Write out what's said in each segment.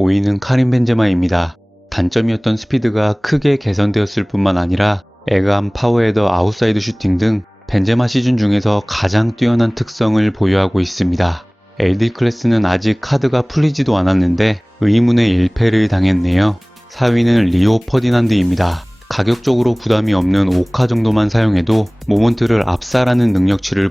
5위는 카린 벤제마입니다. 단점이었던 스피드가 크게 개선되었을 뿐만 아니라 에감, 파워헤더, 아웃사이드 슈팅 등 벤제마 시즌 중에서 가장 뛰어난 특성을 보유하고 있습니다. AD 클래스는 아직 카드가 풀리지도 않았는데 의문의 1패를 당했네요. 4위는 리오 퍼디난드입니다. 가격적으로 부담이 없는 5카 정도만 사용해도 모먼트를 압살하는 능력치를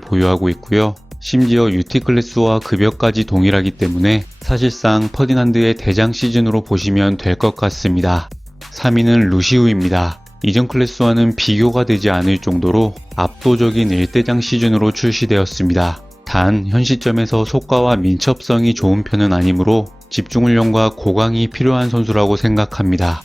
보유하고 있고요. 심지어 UT 클래스와 급여까지 동일하기 때문에 사실상 퍼디난드의 대장 시즌으로 보시면 될 것 같습니다. 3위는 루시우입니다. 이전 클래스와는 비교가 되지 않을 정도로 압도적인 1대장 시즌으로 출시되었습니다. 단, 현 시점에서 속가와 민첩성이 좋은 편은 아니므로 집중훈련과 고강이 필요한 선수라고 생각합니다.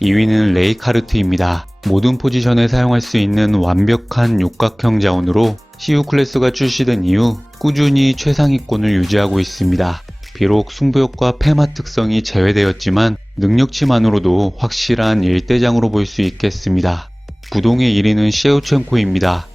2위는 레이카르트입니다. 모든 포지션에 사용할 수 있는 완벽한 육각형 자원으로 CU 클래스가 출시된 이후 꾸준히 최상위권을 유지하고 있습니다. 비록 승부욕과 페마 특성이 제외되었지만 능력치만으로도 확실한 일대장으로 볼 수 있겠습니다. 부동의 1위는 셰우첸코입니다.